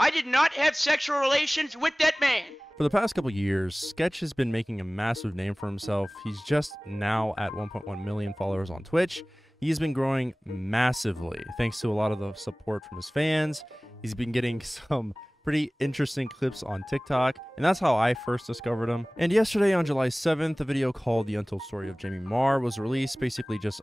I did not have sexual relations with that man. For the past couple years, Sketch has been making a massive name for himself. He's just now at 1.1 million followers on Twitch. He's been growing massively thanks to a lot of the support from his fans. He's been getting some pretty interesting clips on TikTok, and that's how I first discovered him. And yesterday on July 7th, a video called The Untold Story of Jamie Marr was released, basically just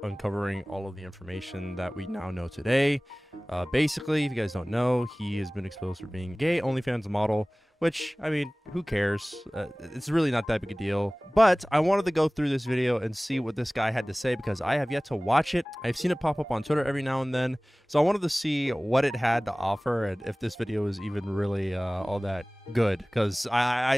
uncovering all of the information that we now know today. Uh, basically, if you guys don't know, he has been exposed for being gay OnlyFans model, which, I mean, who cares? Uh, it's really not that big a deal. But I wanted to go through this video and see what this guy had to say because I have yet to watch it. I've seen it pop up on Twitter every now and then. So I wanted to see what it had to offer and if this video is even really uh, all that good because I,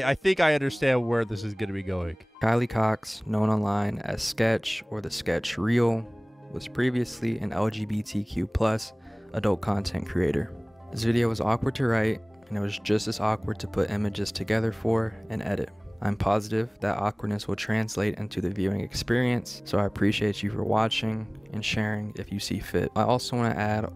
I, I think I understand where this is going to be going. Kylie Cox, known online as Sketch or the Sketch Real, was previously an LGBTQ plus adult content creator. This video was awkward to write and it was just as awkward to put images together for and edit. I'm positive that awkwardness will translate into the viewing experience, so I appreciate you for watching and sharing if you see fit. I also want to add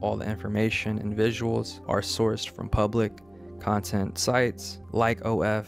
all the information and visuals are sourced from public content sites like OF,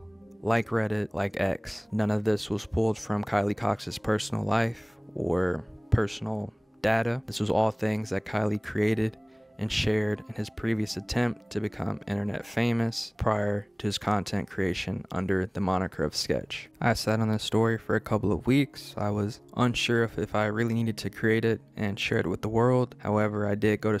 like Reddit, like X. None of this was pulled from Kylie Cox's personal life or personal data. This was all things that Kylie created and shared in his previous attempt to become internet famous prior to his content creation under the moniker of Sketch. I sat on this story for a couple of weeks. I was unsure if, if I really needed to create it and share it with the world. However, I did go to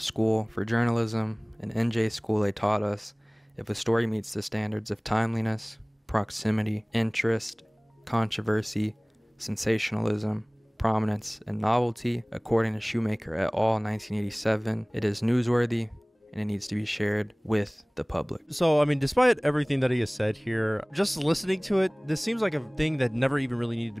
school for journalism. In NJ school, they taught us if a story meets the standards of timeliness, proximity, interest, controversy, sensationalism, prominence, and novelty. According to Shoemaker et al. 1987, it is newsworthy and it needs to be shared with the public. So, I mean, despite everything that he has said here, just listening to it, this seems like a thing that never even really needed to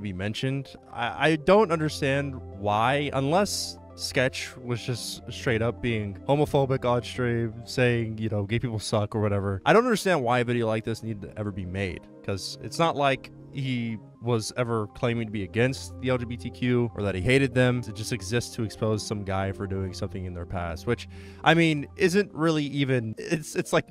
be mentioned. I, I don't understand why, unless sketch was just straight up being homophobic on stream, saying, you know, gay people suck or whatever. I don't understand why a video like this needed to ever be made because it's not like he was ever claiming to be against the LGBTQ or that he hated them. It just exists to expose some guy for doing something in their past, which I mean isn't really even it's it's like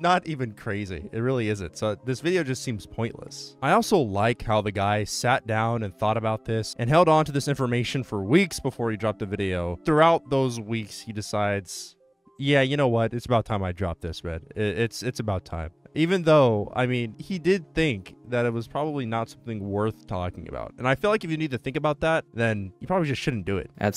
not even crazy. It really isn't. So this video just seems pointless. I also like how the guy sat down and thought about this and held on to this information for weeks before he dropped the video. Throughout those weeks, he decides yeah, you know what? It's about time I drop this, man. It's it's about time. Even though, I mean, he did think that it was probably not something worth talking about. And I feel like if you need to think about that, then you probably just shouldn't do it. At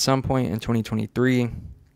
some point in 2023,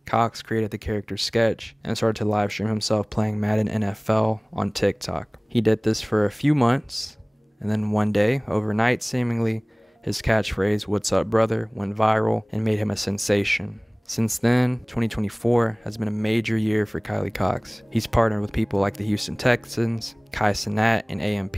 Cox created the character Sketch and started to live stream himself playing Madden NFL on TikTok. He did this for a few months, and then one day, overnight seemingly, his catchphrase, What's up, brother, went viral and made him a sensation. Since then, 2024 has been a major year for Kylie Cox. He's partnered with people like the Houston Texans, Kai Cenat and AMP,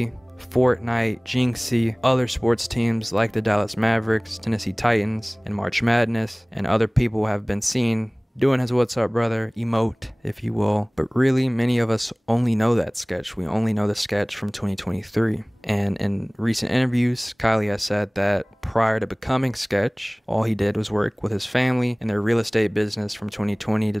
Fortnite, Jynxzi, other sports teams like the Dallas Mavericks, Tennessee Titans, and March Madness, and other people have been seen doing his what's up brother emote if you will. But really many of us only know that sketch. We only know the sketch from 2023 and in recent interviews kylie has said that prior to becoming sketch all he did was work with his family in their real estate business from 2020 to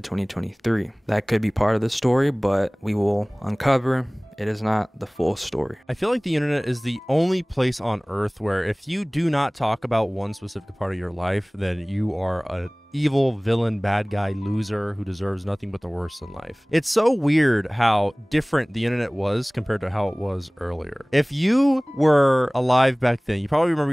2023 that could be part of the story but we will uncover it is not the full story. I feel like the internet is the only place on earth where if you do not talk about one specific part of your life, then you are a evil villain bad guy loser who deserves nothing but the worst in life. It's so weird how different the internet was compared to how it was earlier. If you were alive back then, you probably remember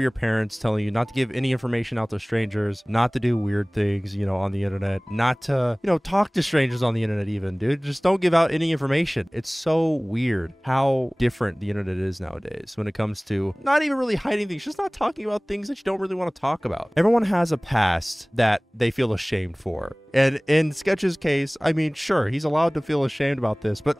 your parents telling you not to give any information out to strangers, not to do weird things, you know, on the internet, not to, you know, talk to strangers on the internet even, dude. Just don't give out any information. It's so weird how different the internet is nowadays when it comes to not even really hiding things, just not talking about things that you don't really want to talk about. Everyone has a past that they they feel ashamed for. And in Sketch's case, I mean, sure, he's allowed to feel ashamed about this, but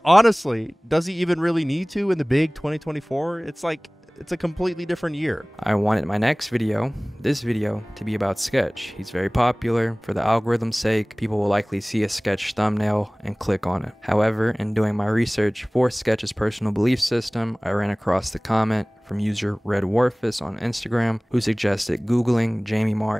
honestly, does he even really need to in the big 2024? It's like it's a completely different year. I wanted my next video, this video, to be about Sketch. He's very popular. For the algorithm's sake, people will likely see a Sketch thumbnail and click on it. However, in doing my research for Sketch's personal belief system, I ran across the comment from user Red Warfus on Instagram, who suggested Googling Jamie Marr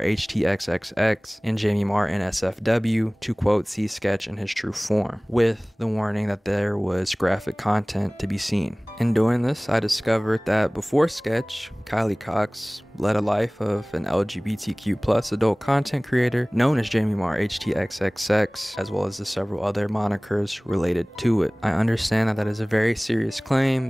HTXXX and Jamie Marr NSFW to quote see sketch in his true form, with the warning that there was graphic content to be seen. In doing this, I discovered that before Sketch, Kylie Cox led a life of an LGBTQ plus adult content creator known as Jamie Marr HTXXX, as well as the several other monikers related to it. I understand that that is a very serious claim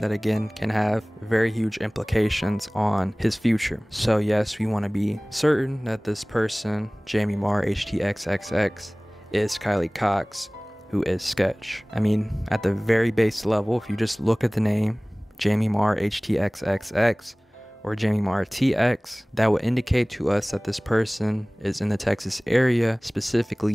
that again can have very huge implications on his future. So yes, we want to be certain that this person, Jamie Marr HTXXX, is Kylie Cox who is Sketch. I mean, at the very base level, if you just look at the name Jamie Marr HTXXX or Jamie Marr TX, that would indicate to us that this person is in the Texas area, specifically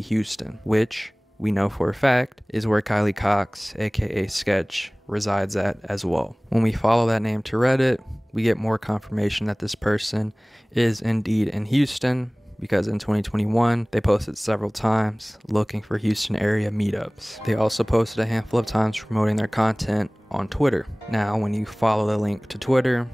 Houston, which we know for a fact is where Kylie Cox, aka Sketch, resides at as well. When we follow that name to Reddit, we get more confirmation that this person is indeed in Houston, because in 2021 they posted several times looking for Houston area meetups. They also posted a handful of times promoting their content on Twitter. Now, when you follow the link to Twitter,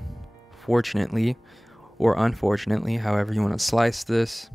fortunately or unfortunately, however you want to slice this,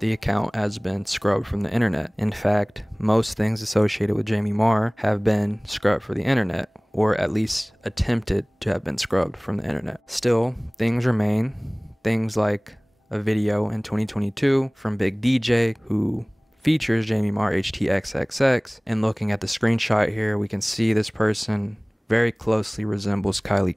the account has been scrubbed from the internet. In fact, most things associated with Jamie Marr have been scrubbed for the internet, or at least attempted to have been scrubbed from the internet. Still, things remain. Things like a video in 2022 from Big DJ who features Jamie Marr HTXXX. And looking at the screenshot here, we can see this person very closely resembles Kylie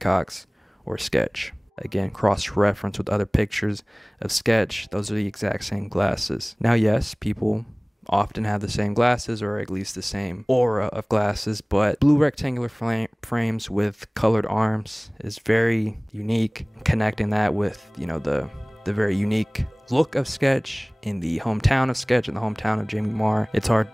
Cox or Sketch. Again, cross reference with other pictures of Sketch. Those are the exact same glasses. Now, yes, people often have the same glasses or at least the same aura of glasses, but blue rectangular frames with colored arms is very unique. Connecting that with, you know, the the very unique look of Sketch in the hometown of Sketch in the hometown of Jamie Marr, it's hard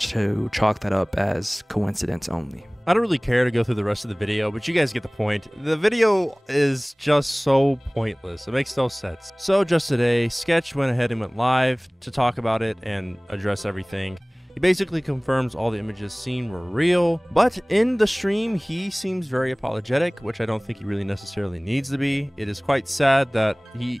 to chalk that up as coincidence only. I don't really care to go through the rest of the video, but you guys get the point. The video is just so pointless. It makes no sense. So just today, Sketch went ahead and went live to talk about it and address everything. He basically confirms all the images seen were real, but in the stream, he seems very apologetic, which I don't think he really necessarily needs to be. It is quite sad that he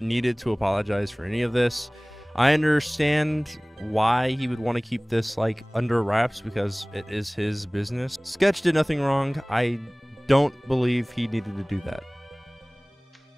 needed to apologize for any of this. I understand why he would want to keep this like under wraps because it is his business. Sketch did nothing wrong. I don't believe he needed to do that.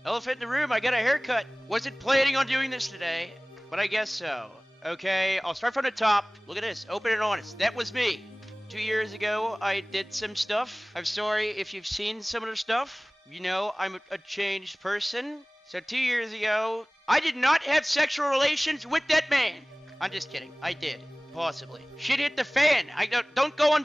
Elephant in the room, I got a haircut. Wasn't planning on doing this today, but I guess so. Okay, I'll start from the top. Look at this, open and honest. That was me. Two years ago, I did some stuff. I'm sorry if you've seen some of the stuff. You know, I'm a, a changed person. So two years ago, I did not have sexual relations with that man. I'm just kidding. I did. Possibly. Shit hit the fan. I don't, don't go on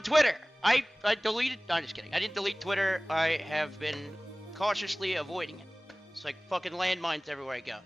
Twitter. I, I deleted. I'm just kidding. I didn't delete Twitter. I have been cautiously avoiding it. It's like fucking landmines everywhere I go.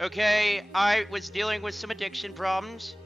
Okay, I was dealing with some addiction problems.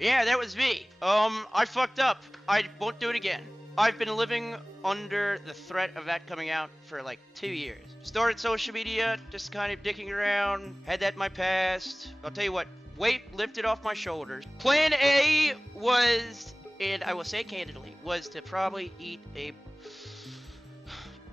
Yeah, that was me. Um, I fucked up. I won't do it again. I've been living under the threat of that coming out for like two years. Started social media, just kind of dicking around, had that in my past. I'll tell you what, weight lifted off my shoulders. Plan A was, and I will say candidly, was to probably eat a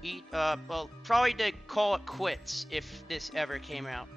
eat uh well probably to call it quits if this ever came out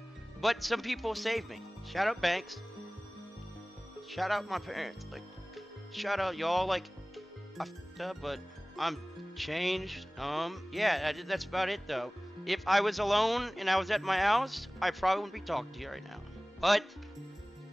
but some people saved me. Shout out Banks. Shout out my parents. Like, shout out y'all. Like, I up, but I'm changed. Um, yeah, that's about it though. If I was alone and I was at my house, I probably wouldn't be talking to you right now. But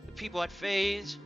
the people at FaZe,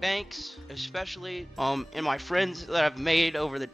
Banks, especially, um, and my friends that I've made over the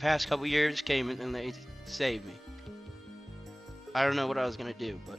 past couple years came in and they saved me. I don't know what I was gonna do, but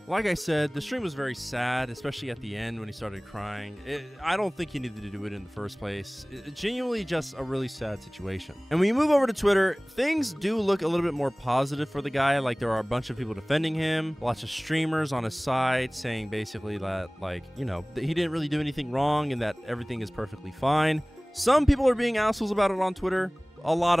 like I said, the stream was very sad, especially at the end when he started crying. It, I don't think he needed to do it in the first place. It, genuinely just a really sad situation. And when you move over to Twitter, things do look a little bit more positive for the guy. Like there are a bunch of people defending him, lots of streamers on his side saying basically that, like, you know, he didn't really do anything wrong and that everything is perfectly fine. Some people are being assholes about it on Twitter. A lot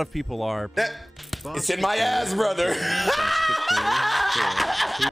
of people are. It's in my ass, brother.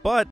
but